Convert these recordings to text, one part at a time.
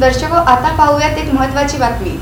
दर्शको हो, आता पाहूयात एक महत्वाची बातमी.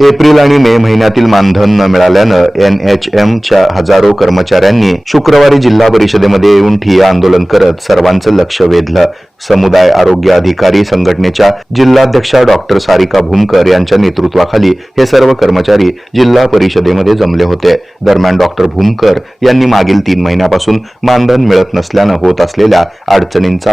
एप्रिल आणि मे महिन्यातील मानधन न मिळाल्यानं एन एच च्या हजारो कर्मचाऱ्यांनी शुक्रवारी जिल्हा परिषदेमध्ये येऊन ठिय्या आंदोलन करत सर्वांचं लक्ष वेधलं. समुदाय आरोग्य अधिकारी संघटनेच्या जिल्हाध्यक्षा डॉक्टर सारिका भूमकर यांच्या नेतृत्वाखाली हे सर्व कर्मचारी जिल्हा परिषदेमध्ये जमले होते. दरम्यान डॉक्टर भूमकर यांनी मागील तीन महिन्यापासून मानधन मिळत नसल्यानं होत असलेल्या अडचणींचा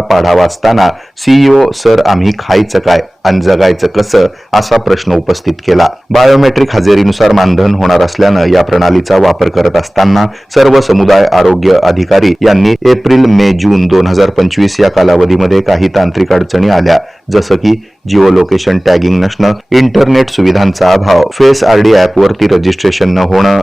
पाढा वाचताना सीईओ सर आम्ही खायचं काय? आणि जगायचं कसं असा प्रश्न उपस्थित केला. बायोमेट्रिक हजेरीनुसार मानधन होणार असल्यानं या प्रणालीचा वापर करत असताना सर्व समुदाय आरोग्य अधिकारी यांनी एप्रिल मे जून दोन हजार पंचवीस या कालावधीमध्ये काही तांत्रिक अडचणी आल्या. जसं की जिओ लोकेशन टॅगिंग नसणं इंटरनेट सुविधांचा अभाव फेस आरडी ॲपवरती रजिस्ट्रेशन न होणं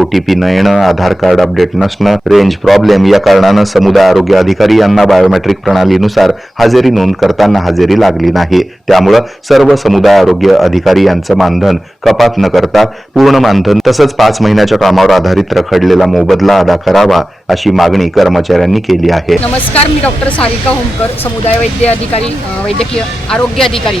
ओटीपी न येणं आधार कार्ड अपडेट नसणं रेंज प्रॉब्लेम या कारणानं समुदाय आरोग्य अधिकारी यांना बायोमेट्रिक प्रणालीनुसार हजेरी नोंद करताना हजेरी लागली नाही. त्यामुळं सर्व समुदाय आरोग्य अधिकारी यांचं मानधन कपात न करता पूर्ण मानधन तसंच पाच महिन्याच्या कामावर आधारित रखडलेला मोबदला अदा करावा अशी मागणी कर्मचाऱ्यांनी केली आहे. नमस्कार मी डॉक्टर सारिका होमकर समुदाय वैद्य अधिकारी वैद्यकीय आरोग्य अधिकारी.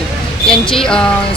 यांची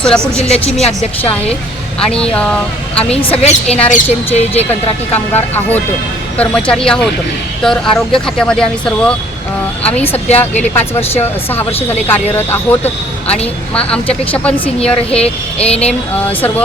सोलापूर जिल्ह्याची मी अध्यक्ष आहे. आणि आम्ही सगळेच एन आर एच एमचे जे कंत्राटी कामगार आहोत कर्मचारी आहोत तर आरोग्य खात्यामध्ये आम्ही सर्व आम्ही सध्या गेले पाच वर्ष सहा वर्ष झाले कार्यरत आहोत. आणि मा आमच्यापेक्षा पण सिनियर हे ए एन एम सर्व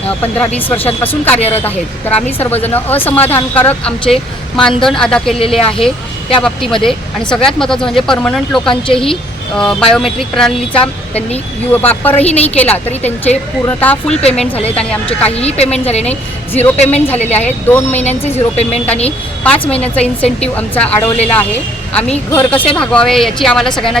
पंधरा वीस वर्षांपासून कार्यरत आहेत. तर आम्ही सर्वजण असमाधानकारक आमचे मानधन अदा केलेले आहे त्या बाबतीमध्ये. आणि सगळ्यात महत्त्वाचं म्हणजे परमनंट लोकांचेही बायोमेट्रिक प्रणालीचा त्यांनी यु वापरही नाही केला तरी त्यांचे पूर्णतः फुल पेमेंट झालेत आणि आमचे काहीही पेमेंट झाले नाही. झिरो पेमेंट झालेले आहेत. दोन महिन्यांचे झिरो पेमेंट आणि पाच महिन्याचा इन्सेंटिव्ह आमचा अडवलेला आहे. आम्ही घर कसे भागवावे याची आम्हाला सगळ्यांना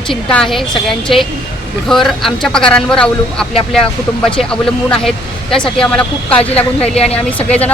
चिंता आहे. सगळ्यांचे घर आमच्या पगारांवर अवलंब आपल्या आपल्या कुटुंबाचे अवलंबून आहेत. त्यासाठी आम्हाला खूप काळजी लागून राहिली आणि आम्ही सगळेजण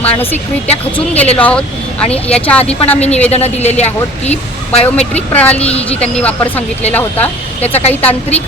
मानसिकरित्या खचून गेलेलो आहोत. आणि याच्या आधी पण आम्ही निवेदनं दिलेली आहोत की बायोमेट्रिक प्रणाली जी त्यांनी वापर सांगितलेला होता त्याचा काही तांत्रिक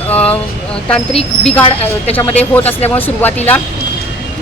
तांत्रिक बिघाड त्याच्यामध्ये होत असल्यामुळे सुरुवातीला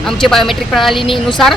आमचे बायोमेट्रिक प्रणालीनुसार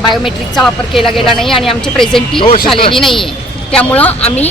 बायोमेट्रिकचा वापर केला गेला नाही आणि आमची प्रेझेंटी झालेली नाही आहे त्यामुळं आम्ही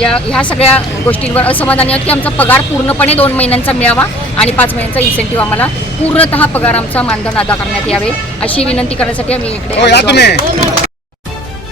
या ह्या सगळ्या गोष्टींवर असमाधानी आहोत की आमचा पगार पूर्णपणे दोन महिन्यांचा मिळावा आणि पाच महिन्यांचा इन्सेंटिव्ह आम्हाला पूर्णतः पगार आमचा मानधन अदा करण्यात यावे अशी विनंती करण्यासाठी आम्ही इकडे आहोत.